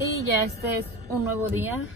Y ya este es un nuevo día.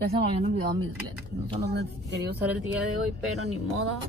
Ya se me habían olvidado mis lentes. No son los que quería usar el día de hoy, pero ni modo.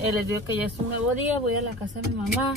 Eh, les digo que ya es un nuevo día. Voy a la casa de mi mamá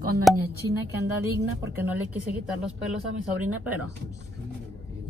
con doña China que anda digna porque no le quise quitar los pelos a mi sobrina, pero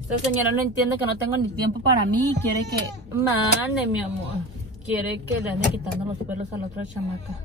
esta señora no entiende que no tengo ni tiempo para mí quiere que mande mi amor. Quiere que le ande quitando los pelos a la otra chamaca.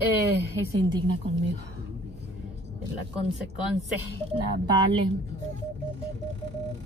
Eh, y se indigna conmigo. La consecuencia, la vale.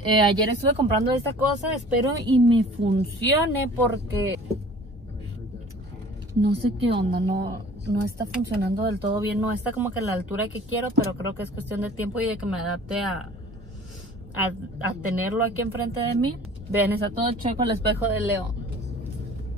Eh, ayer estuve comprando esta cosa, espero y me funcione porque no sé qué onda, no, no está funcionando del todo bien, no está como que a la altura que quiero, pero creo que es cuestión de tiempo y de que me adapte a, a, a tenerlo aquí enfrente de mí. Ven, está todo chueco el espejo de Leo.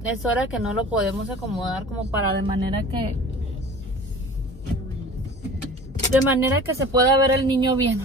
Es hora que no lo podemos acomodar como para de manera que de manera que se pueda ver el niño bien.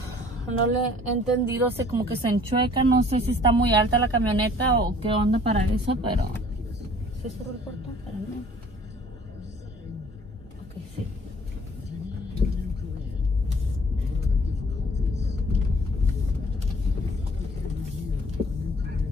No le he entendido, sé como que se enchueca, no sé si está muy alta la camioneta o qué onda para eso, pero... ¿Se cerró el portón? Ok, sí.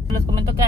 Les comento que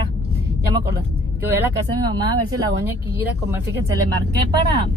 ya me acordé que voy a la casa de mi mamá a ver si la doña quiere ir a comer. Fíjense, le marqué para...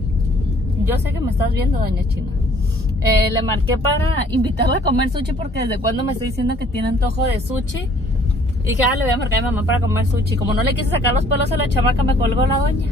Yo sé que me estás viendo, doña China. Eh, le marqué para invitarla a comer sushi porque desde cuando me estoy diciendo que tiene antojo de sushi. Y dije, ah, le voy a marcar a mi mamá para comer sushi. Como no le quise sacar los pelos a la chamaca, me colgó la doña.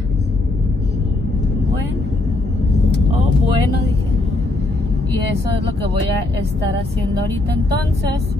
Bueno. Oh, bueno, dije. Y eso es lo que voy a estar haciendo ahorita. Entonces,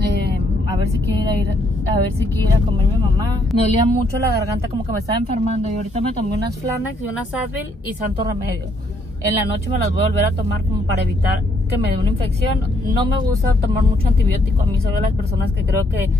eh, a ver si quiere ir a ver si quiere ir a comer mi mamá. Me dolía mucho la garganta, como que me estaba enfermando. Y ahorita me tomé unas Flanax y unas Advil y santo remedio. En la noche me las voy a volver a tomar como para evitar que me dé una infección. No me gusta tomar mucho antibiótico. A mí soy las personas que creo que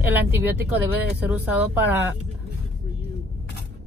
el antibiótico debe de ser usado para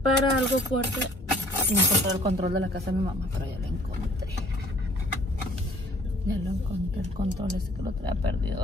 para algo fuerte. No encontré el control de la casa de mi mamá, pero ya lo encontré. Ya lo encontré, el control ese que lo traía perdido.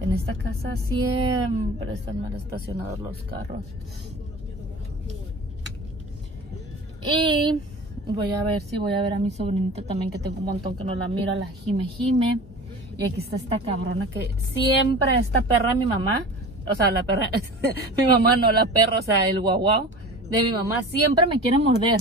En esta casa siempre están mal estacionados los carros. Y voy a ver si voy a ver a mi sobrinita también, que tengo un montón que no la miro, la Jime Jime. Y aquí está esta cabrona que siempre, esta perra, mi mamá, o sea, la perra, mi mamá no, la perra, o sea, el guau de mi mamá, siempre me quiere morder.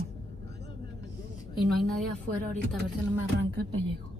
Y no hay nadie afuera ahorita, a ver si no me arranca el pellejo.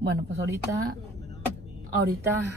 Bueno, pues ahorita ahorita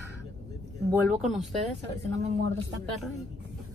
vuelvo con ustedes a ver si no me muerdo esta perra.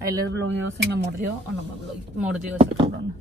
Ahí les blogueo si me mordió o no me mordió esta cabrona.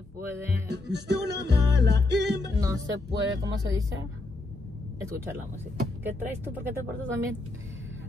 Se puede. No se puede, ¿cómo se dice? Escuchar la música. ¿Qué traes tú? ¿Por qué te portas también?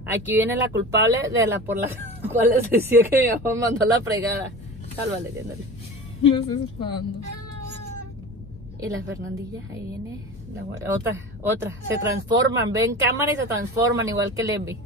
Aquí viene la culpable de la por la cual les decía que mi mamá mandó la fregada. Sálvale, viéndole. No. Y la Fernandilla, ahí viene. La, otra, otra. Se transforman, ven cámara y se transforman, igual que el Envy.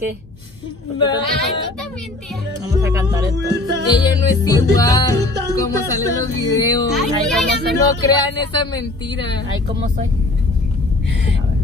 ¿Qué? Ay, tú también, tía. Vamos a cantar entonces. Ella no es igual como salen los videos. Ay, ya, ya. No crean esa mentira. Ay, ¿cómo soy?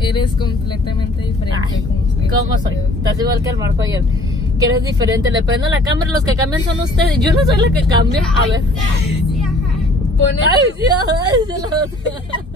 Eres completamente diferente. Ay, como ustedes. ¿Cómo soy? Estás igual que el Marco ayer. Que eres diferente. Le prendo la cámara y los que cambian son ustedes. Yo no soy la que cambia. A ver. Sí, ajá. Pone Ay, sí, ay, lo-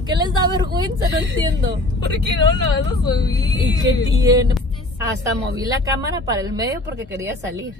¿Por qué les da vergüenza? No entiendo. ¿Por qué no lo vas a subir? ¿Y qué tiene? Hasta moví la cámara para el medio porque quería salir.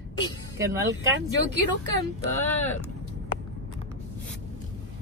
Que no alcanza. Yo quiero cantar.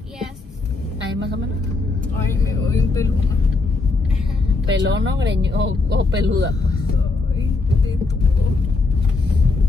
Yes. Ahí más o menos. Ay, me doy un pelona. Pelón o greño o, o peluda. Pues. Ay, de todo.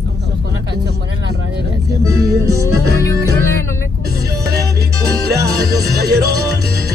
Vamos a buscar una canción buena en la radio. gracias. No, yo quiero la de no me mi cumpleaños cayeron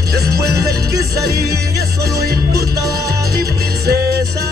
ya solo importaba mi princesa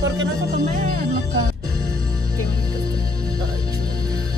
¿Por qué no se comer, loca? Qué bonito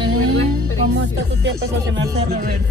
Eh, ¿Verdad? ¿Cómo está tu tía para de reversa?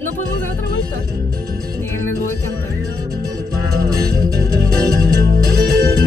¿No podemos dar otra vuelta? Sí, les voy a cantar.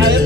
A ver,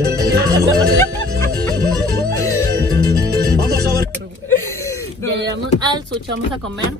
vamos a ver ya llegamos al sushi, vamos a comer.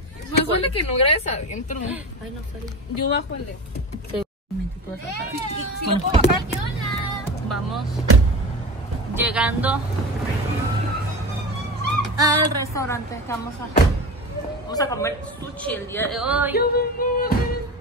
Que no grabes adentro. Ay, no sale. Yo bajo el de. Sí. Un momentito, vas a bajar. Si Bueno. lo puedo bajar. Hola. Vamos llegando al restaurante que vamos a vamos a comer sushi el día de hoy.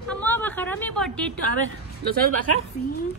Vamos a bajar a mi bordito. A ver, ¿lo sabes bajar? Sí.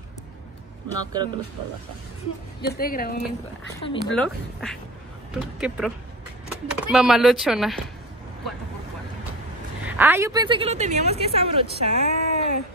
No creo que los puedas bajar. Yo te grabo mientras. ¿Vlog? Ah, ¿Qué pro? Mamá lochona. Ah, yo pensé que lo teníamos que desabrochar.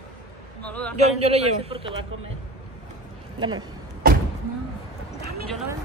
No lo voy a Yo- yo lo llevo. porque va a comer. Dame. Yo lo voy a.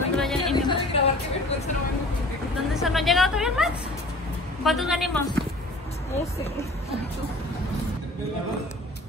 Pero ¿Dónde se no han llegado todavía más? ¿Cuántos venimos? No sé.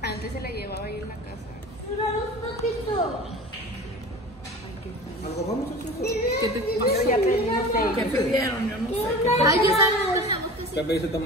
Antes se la llevaba ahí en la casa. ¿Qué pidieron? Yo no sé. Ay, yo sabía que ¿Qué pediste, Tom?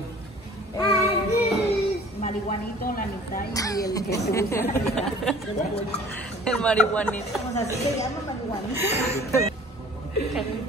marihuanito la mitad y el que se usa la mitad. El marihuanito. Pues así se llama marihuanito.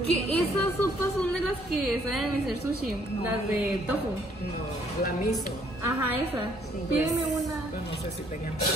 Que esas sopas son de las que saben hacer sushi, las de tofu. No, la miso. Ajá, esa. Pídeme una. Pues no sé si tenían con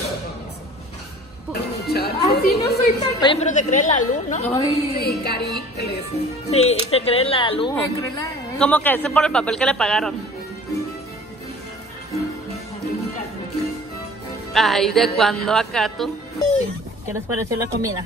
miso. Así no soy tan. Oye, pero se cree la luz, ¿no? Sí, cari, que le dicen. Sí, se cree la luz. Como que ese por el papel que le pagaron. Ay, ¿de cuándo acá tú? ¿Qué les pareció la comida?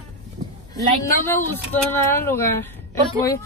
Like No me gustó nada el lugar. El pollo.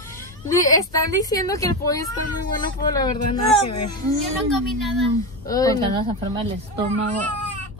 Están diciendo que el pollo está muy bueno, pero la verdad nada que ver. Yo no comí nada. porque andas enferma el estómago.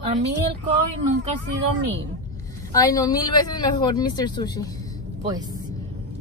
A mí el COVID nunca ha sido mi... Ay, no, mil veces mejor Mr. Sushi. Pues,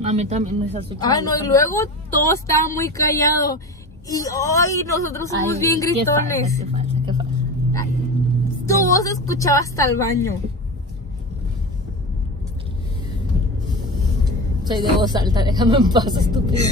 a mí también me está asustando. Ay, no, y luego todo estaba muy callado. Y ay, nosotros somos Ay, bien qué gritones. falsa, Qué falsa, qué falsa. Ay, tu voz escuchaba hasta el baño. Soy de voz alta, déjame en paz, estúpido.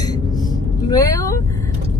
Luego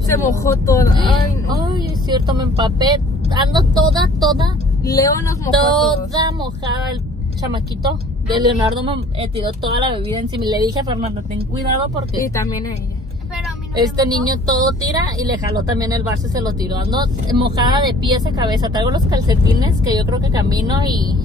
se mojó toda. Ay, no. Ay, es cierto, me empapé. Ando toda, toda, Leo nos mojó toda mojada. El chamaquito de Leonardo me tiró toda la bebida encima. Y le dije a Fernanda, ten cuidado Y porque también a ella. Pero a mí no este niño todo tira y le jaló también el vaso y se lo tiró. Ando mojada de pies a cabeza. Traigo los calcetines que yo creo que camino y,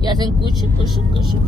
y hacen cuchi, cuchi, cuchi.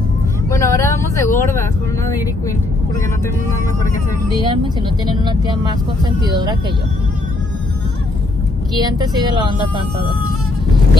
Bueno, ahora vamos de gordas por una Dairy Queen. Porque no tenemos nada mejor que hacer. Díganme si no tienen una tía más consentidora que yo. ¿Quién te sigue la onda tanto? a ver?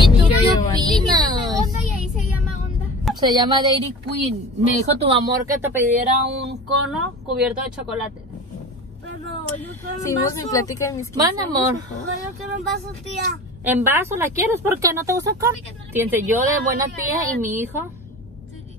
¿Y tú Mira, qué Giovanni. opinas? Onda y ahí se llama onda. Se llama Dairy Queen. Me dijo tu amor que te pidiera un cono cubierto de chocolate. Pero yo quiero Seguimos mi plática de mis 15 Van, amor. Pero yo quiero un vaso, tía. En vaso la quieres, ¿por qué no te gusta el cono? Fíjense, yo de buena tía y mi hijo.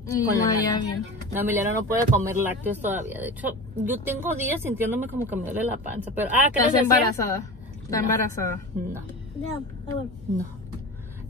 Con la No, ya bien. No, Emiliano no puede comer lácteos todavía. De hecho, yo tengo días sintiéndome como que me duele la panza. Pero, ah, ¿qué les Estás embarazada. Está No. embarazada. No, Ya, a ver. no.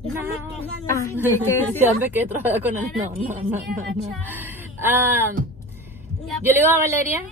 Que. Ah. Siempre que con. No, no, no, no. no. Ah, yo le digo a Valeria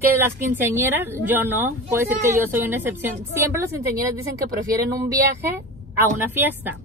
que las quinceañeras, yo no. Puedo decir que yo soy una excepción. Siempre las quinceañeras dicen que prefieren un viaje a una fiesta.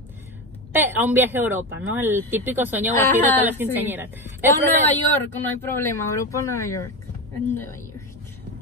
A un viaje a Europa, ¿no? El típico sueño guajiro de todas las sí. quinceañeras. O El, problema- Nueva York, no hay problema. Europa o Nueva York. En Nueva York.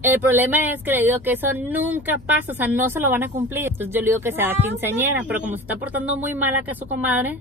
El problema es que le digo que eso nunca pasa, o sea, no se lo van a cumplir. Entonces yo le digo que sea quinceañera, pero como se está portando muy mal acá su comadre.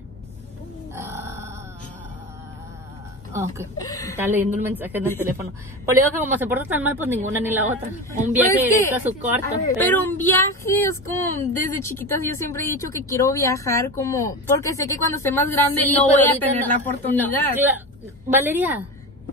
Ah, ok. Está leyendo un mensaje en el teléfono. Pues le digo que como se porta tan mal, pues ninguna ni la otra. Un viaje Pues es que- directo a su cuarto. Pero un viaje es como, desde chiquitas yo siempre he dicho que quiero viajar como, porque sé que cuando esté más grande Sí, no voy a tener no- la oportunidad. no, Valeria,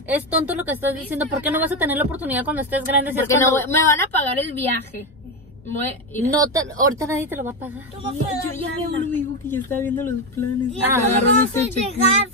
es tonto lo que estás diciendo. ¿Por qué no vas a tener la oportunidad cuando estés grande? Si es porque no cuando- voy- me van a pagar el viaje. No te- ahorita nadie te lo va a pagar. yo ya vi a un amigo que ya está viendo los planes. Y Ah, agarró vamos a llegar.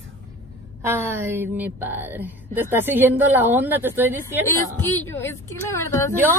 Ay, mi padre. Te está siguiendo la onda, te estoy diciendo. Es que yo, es que la verdad. Yo,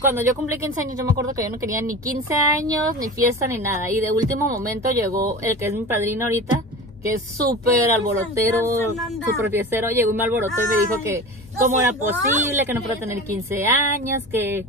cuando yo cumplí 15 años, yo me acuerdo que yo no quería ni 15 años, ni fiesta, ni nada. Y de último momento llegó el que es mi padrino ahorita, que es súper alborotero, súper fiestero. Llegó y me alborotó y me dijo que cómo era posible, que no podía tener 15 años, que,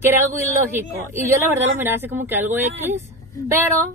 que era algo ilógico. Y yo la verdad lo miraba así como que algo X. Pero,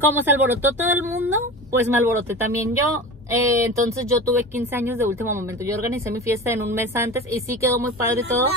como se alborotó todo el mundo, pues me alboroté también yo. Eh, entonces yo tuve 15 años de último momento. Yo organicé mi fiesta en un mes antes y sí quedó muy padre y todo.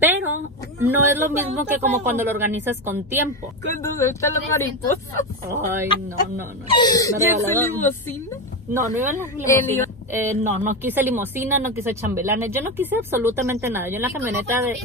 Pero no es lo mismo que como cuando lo organizas con tiempo. Cuando suelta la mariposa. Ay, no, no, no. ¿Y en su regalaron- limusina? No, no iba en la iba- Eh, no, no quise limusina, no quise chambelanes. Yo no quise absolutamente nada. Yo en la camioneta de...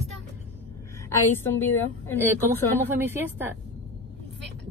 Ahí está un video. en Eh, ¿cómo. ¿Cómo fue mi fiesta?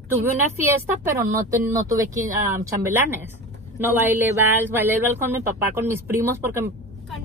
Tuve una fiesta, pero no, te- no tuve ah, chambelanes. No bailé vals, bailé vals con mi papá, con mis primos, porque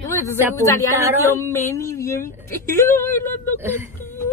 Uy, se apuntaron. Manny bien pedo bailando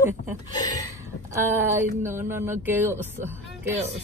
contigo. Ay, no, no, no, qué gozo, qué gozo.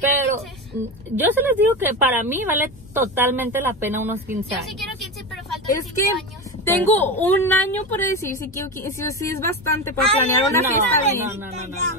Pero mm, yo se les digo que para mí vale totalmente la pena unos 15 años. Es que tengo un año para decir si quiero qui- si, si es bastante para planear una fiesta bien. no, no, no, no,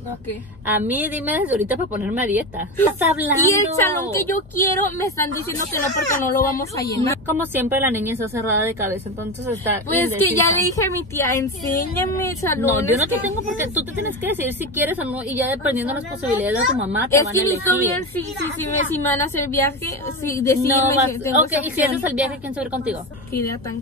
no, no, no, no. Ok. A mí dime desde ahorita para ponerme a dieta. Estás hablando. Y el salón que yo quiero me están diciendo que no porque no lo vamos a llenar. Como siempre la niña está cerrada de cabeza, entonces está Pues que ya indecisa. le dije a mi tía, enséñame No, salones. yo no te tengo porque tú te tienes que decidir si quieres o no y ya dependiendo de las posibilidades de tu mamá te Es van que a elegir. bien, sí, sí, sí, me- si me van a hacer viaje, sí, decirme No vas, que tengo ok, y si haces el viaje, ¿quién se va a ir contigo? Qué idea tan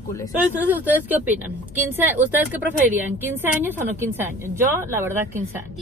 cool es. Entonces, ¿ustedes qué opinan? 15, ¿Ustedes qué preferirían? ¿15 años o no 15 años? Yo, la verdad, 15 años.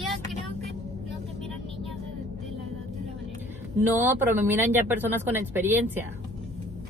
No, pero me miran ya personas con experiencia.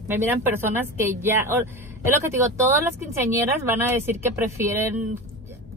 Me miran personas que ya... es lo que te digo, todas las quinceañeras van a decir que prefieren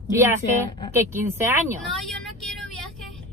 viaje que 15 años. No, yo no quiero viaje.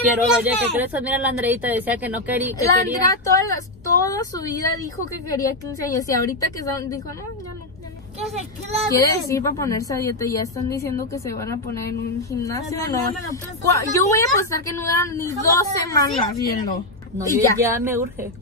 Quiero, oye, ¿qué crees? Mira, la Andreita decía que no quería... Que La quería... Andrea todas las, toda su vida dijo que quería 15 años y ahorita que son- dijo, no, ya no, ya no. Que se clave. Quiere decir para ponerse a dieta, ya están diciendo que se van a poner en un gimnasio. No. no Cua- Yo voy a apostar que no duran ni dos semanas yendo. No, y yo ya. ya. me urge.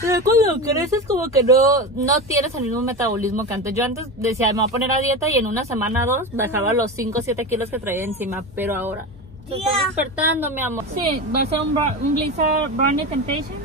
Pero cuando creces como que no, no tienes el mismo metabolismo que antes. Yo antes decía, me voy a poner a dieta y en una semana o dos bajaba los 5 o 7 kilos que traía encima. Pero ahora, te estoy despertando, mi amor. Sí, va a ser un, un Blizzard Brownie Temptation.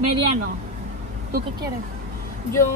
Mediano. ¿Tú qué quieres? Yo,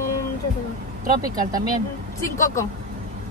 Tropical también. sin coco.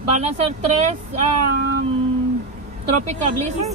Van a ser tres um, Tropical Blizzard.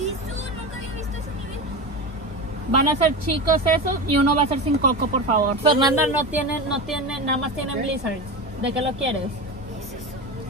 Van a ser chicos esos y uno va a ser sin coco, por favor. Fernanda no tiene, no tiene, nada más tienen blizzards. ¿De qué lo quieres?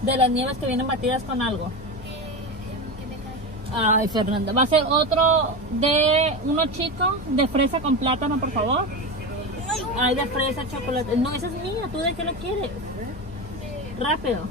De las nieves que vienen batidas con algo. Ay, Fernanda. Va a ser otro de uno chico de fresa con plátano, por favor. Ay, de fresa, chocolate. No, esa es mía. ¿Tú de qué lo quieres? Rápido.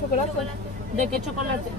Chocolate. ¿De qué chocolate?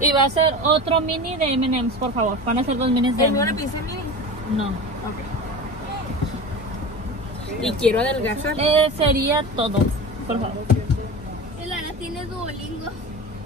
Y va a ser otro mini de M&M's, por favor. Van a ser dos minis de ¿El mío le M&M's. No. Y quiero adelgazar. Eh, sería todo, por favor. El Ana tiene Duolingo.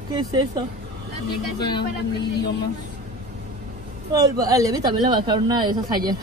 ¿Qué es eso? La aplicación para aprender idiomas. A Levi también le bajaron una de esas ayer.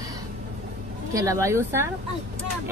Que la vaya a usar.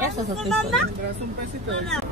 Esa es.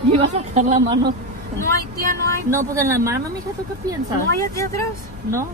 Y iba a sacar la mano. No hay, tía, no hay. No, pues en la mano, mija, ¿tú qué piensas? No hay aquí atrás. No.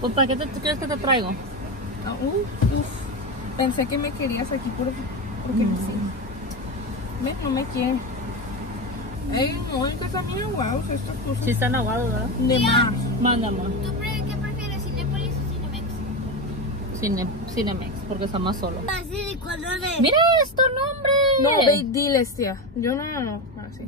Pues ¿para qué te crees que te traigo? Ah, uy, uf. Pensé que me querías aquí por, porque sí. Ven, no me quiere. Ey, no, es que están bien aguados estas cosas. Sí están aguados, ¿verdad? De más. Manda, amor. ¿Tú pre- qué prefieres, Cinépolis o Cinemex? Cine, Cinemex, porque está más solo. Así de colores. Mira esto, no, hombre. No, ve, diles, tía. Yo no, no, no. Así.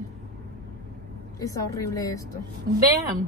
Está horrible esto. Vean.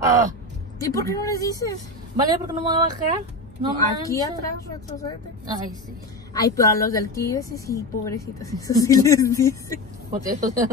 Ah. ¿Y por qué no les dices? Vale, porque no me voy a bajar. No aquí manches. atrás, retrocede. Ay, sí. Ay, pero a los del Kiwi sí, sí, pobrecitas, eso sí les dice. Porque o sea,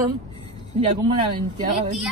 ya como la venteaba a veces.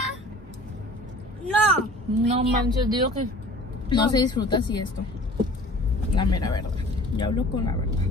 No. No manches, digo que No se disfruta así esto. La mera verdad. Ya hablo con la verdad.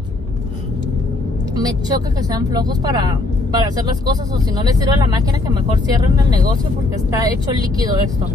me choca que sean flojos para, para hacer las cosas o si no les sirve a la máquina que mejor cierren el negocio porque está hecho líquido esto.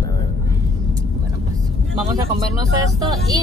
Bueno, pues vamos a comernos esto y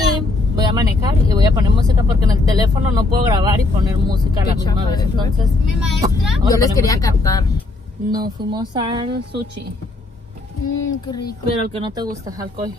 voy a manejar y voy a poner música porque en el teléfono no puedo grabar y poner música a la misma vez. ¿eh? Entonces, Mi maestra. Yo les quería música. cantar. No, fuimos al sushi, Mmm, qué rico. pero el que no te gusta, alcohol.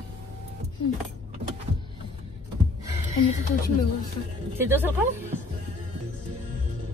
A mí sushi me gusta. ¿Sí te gusta alcohol?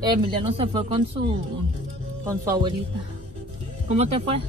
Emiliano se fue con su con su abuelita. ¿Cómo te fue?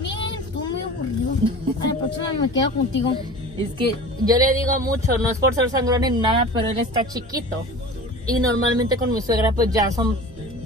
Miren, estuvo muy aburrido. A la próxima me quedo contigo. Es que yo le digo mucho, no es por ser sangrón ni nada, pero él está chiquito. Y normalmente con mi suegra pues ya son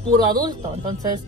puro adulto. Entonces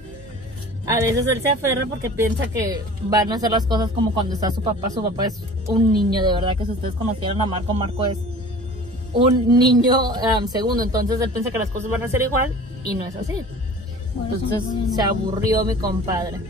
A veces él se aferra porque piensa que van a hacer las cosas como cuando está su papá. Su papá es un niño, de verdad que si ustedes conocieran a Marco, Marco es un niño um, segundo. Entonces él piensa que las cosas van a ser igual y no es así. Entonces se aburrió mi compadre.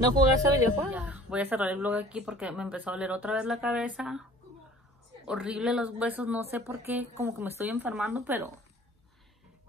¿No jugaste videojuego? Voy a cerrar el vlog aquí porque me empezó a doler otra vez la cabeza. Horrible los huesos, no sé por qué, como que me estoy enfermando, pero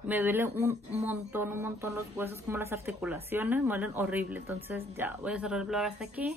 me duelen un montón, un montón los huesos, como las articulaciones, me duelen horrible. Entonces ya, voy a cerrar el vlog hasta aquí.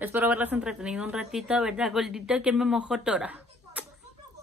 Espero haberlas entretenido un ratito, ¿verdad, gordito? ¿Quién me mojó Tora?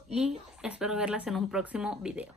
Y espero verlas en un próximo video.